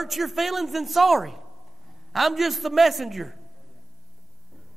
hurt your feelings, then sorry. I'm just the messenger.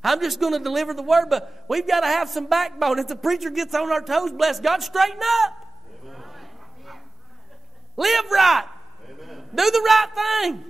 I'm just going to deliver the word, but we've got to have some backbone. If the preacher gets on our toes, bless God, straighten up. Amen. Live right. Amen. Do the right thing.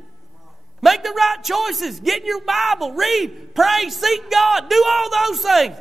Make the right choices. Get in your Bible. Read, pray, seek God. Do all those things.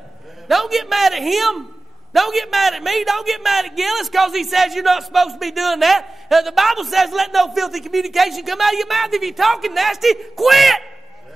Don't get mad at Him. Don't get mad at me. Don't get mad at Gillis because he says you're not supposed to be doing that. Uh, the Bible says, let no filthy communication come out of your mouth. If you're talking nasty, quit.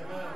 Amen.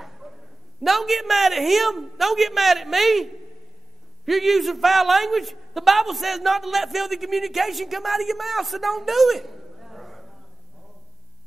Don't get mad at him. Don't get mad at me. If you're using foul language, the Bible says not to let filthy communication come out of your mouth, so don't do it.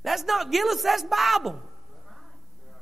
That's not Gillis, that's Bible.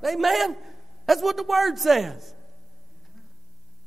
Amen. That's what the Word says.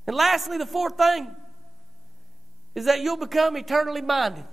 And lastly, the fourth thing is that you'll become eternally minded.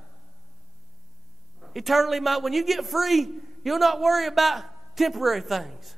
Eternally minded. When you get free, you'll not worry about temporary things.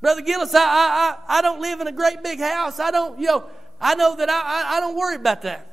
Brother Gillis, I, I, I, I don't live in a great big house. I don't, you know, I know that I, I, I don't worry about that.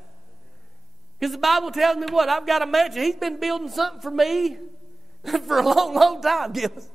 Because the Bible tells me what? I've got a mansion. He's been building something for me for a long, long time, Gillis.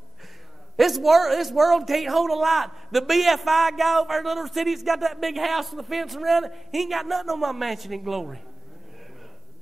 This world, this world can't hold a light. The BFI guy over in Little City's got that big house with a fence around it. He ain't got nothing on my mansion in glory.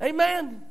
Amen.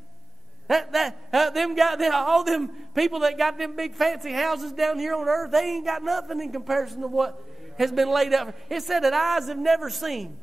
That, that, uh, them got all them people that got them big fancy houses down here on earth, they ain't got nothing in comparison to what has been laid out. It said that eyes have never seen,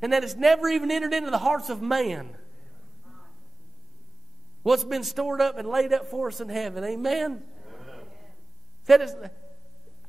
and that it's never even entered into the hearts of man. What's been stored up and laid up for us in heaven. Amen. Said it's,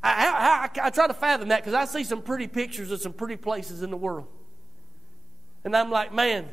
I, I, I, I try to fathom that because I see some pretty pictures of some pretty places in the world. And I'm like, man,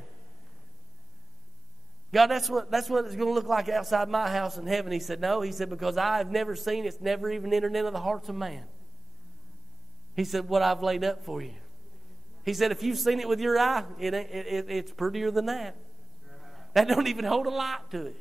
God, that's what, that's what it's going to look like outside my house in heaven. He said, No. He said, Because I have never seen it's never even entered into the hearts of man. He said, What I've laid up for you. He said, If you've seen it with your eye, it, it, it, it's prettier than that. That don't even hold a light to it.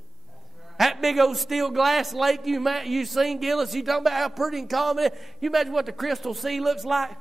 That big old steel glass lake you you seen Gillis, you talking about how pretty and calm it is. You imagine what the crystal sea looks like,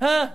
huh?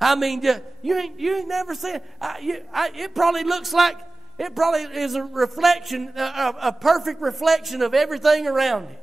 I mean, you ain't you ain't never seen. I, you, I, it probably looks like it probably is a reflection, a, a perfect reflection of everything around it.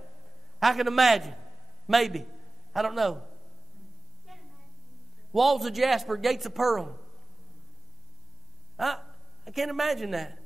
I can imagine, maybe, I don't know. Walls of jasper, gates of pearl. I, I can't imagine that.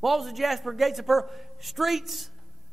Walls of jasper, gates of pearl, streets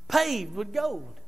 paved with gold.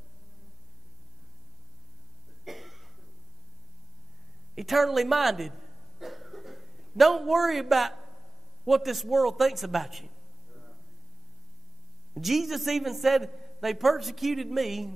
Eternally minded. Don't worry about what this world thinks about you. Jesus even said, They persecuted me.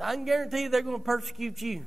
I can guarantee you they're going to persecute you.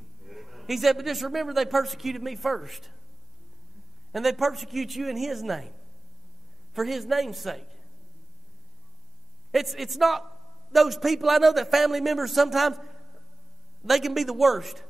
He said, But just remember, they persecuted me first. And they persecute you in His name for his name's sake. It's, it's not those people. I know that family members sometimes they can be the worst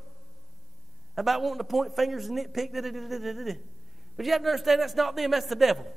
about wanting to point fingers and nitpick. Da, da, da, but you have to understand that's not them, that's the devil.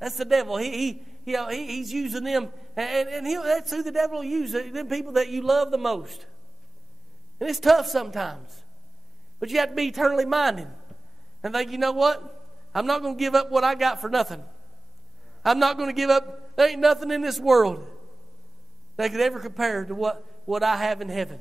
That's the devil. He, he you know, he, he's using them, and, and he, that's who the devil will use, them people that you love the most. And it's tough sometimes. But you have to be eternally minded and think, you know what? I'm not going to give up what I got for nothing. I'm not going to give up. There ain't nothing in this world that could ever compare to what, what I have in heaven.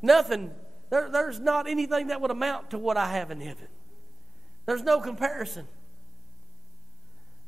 Nothing. There, there's not anything that would amount to what I have in heaven. There's no comparison.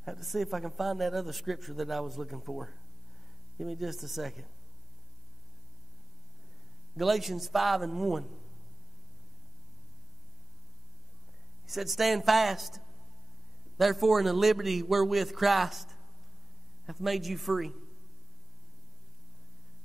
I have to see if I can find that other scripture that I was looking for. Give me just a second. Galatians 5 and 1. He said, Stand fast Therefore, in the liberty wherewith Christ hath made you free,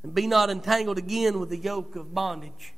and be not entangled again with the yoke of bondage.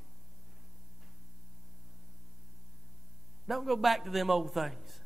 Don't go back to them old things.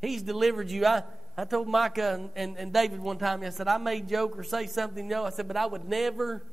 He's delivered you. I, I told Micah and, and, and David one time, I said, I may joke or say something, know, I said, but I would never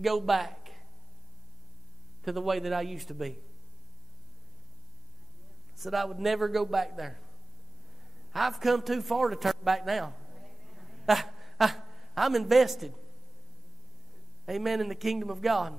go back to the way that I used to be said I would never go back there. I've come too far to turn back now. I, I, I'm invested. Amen. In the kingdom of God.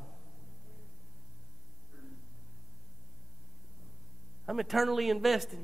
I'm eternally invested.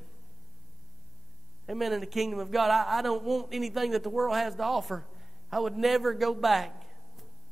Amen. In the kingdom of God. I, I don't want anything that the world has to offer. I would never go back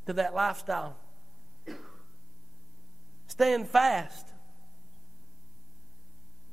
to that lifestyle. Stand fast.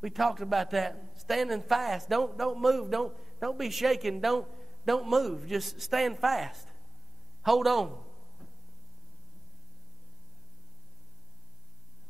We talked about that. Standing fast. Don't don't move. Don't don't be shaken. Don't don't move. Just stand fast. Hold on.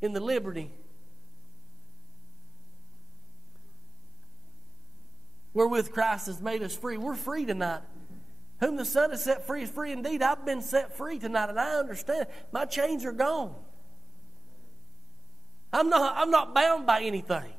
In the liberty wherewith Christ has made us free. We're free tonight. Whom the Son has set free is free indeed. I've been set free tonight, and I understand my chains are gone. I'm not, I'm not bound by anything.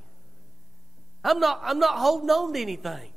I'm not, I'm not holding on to anything.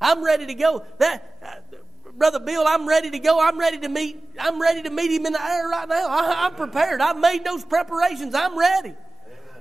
I'm ready to go. That, uh, Brother Bill, I'm ready to go. I'm ready to meet. I'm ready to meet him in the air right now. I, am prepared. I've made those preparations. I'm ready.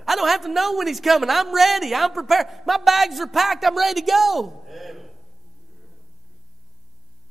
I don't have to know when he's coming. I'm ready. I'm prepared. My bags are packed. I'm ready to go.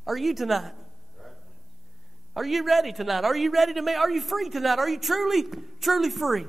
Are you tonight? Are you ready tonight? Are you ready to make? Are you free tonight? Are you truly, truly free?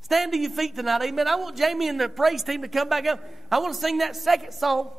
Stand to your feet tonight. Amen. I want Jamie and the praise team to come back up. I want to sing that second song,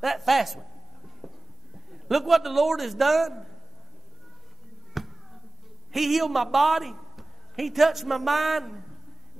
that fast one. Look what the Lord has done. He healed my body. He touched my mind.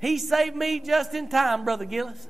He saved me just in time, Brother Gillis.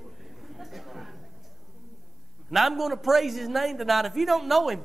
And I'm going to praise his name tonight. If you don't know him,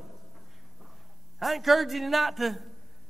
I encourage you tonight to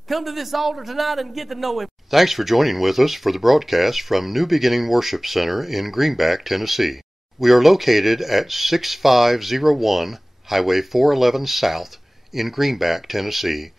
come to this altar tonight and get to know him. Thanks for joining with us for the broadcast from New Beginning Worship Center in Greenback, Tennessee. We are located at 6501 Highway 411 South in Greenback, Tennessee,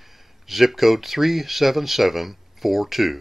zip code 37742.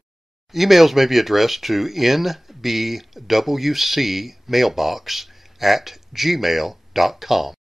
Emails may be addressed to nbwc mailbox at gmail.com.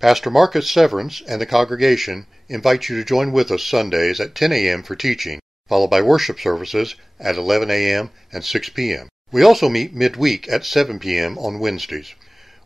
Pastor Marcus Severance and the congregation invite you to join with us Sundays at 10 a.m. for teaching followed by worship services at 11 a.m. and 6 p.m. We also meet midweek at 7 p.m. on Wednesdays.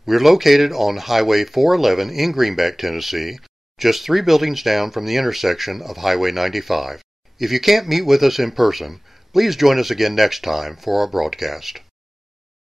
We're located on Highway 411 in Greenback, Tennessee, just three buildings down from the intersection of Highway 95. If you can't meet with us in person, please join us again next time for our broadcast.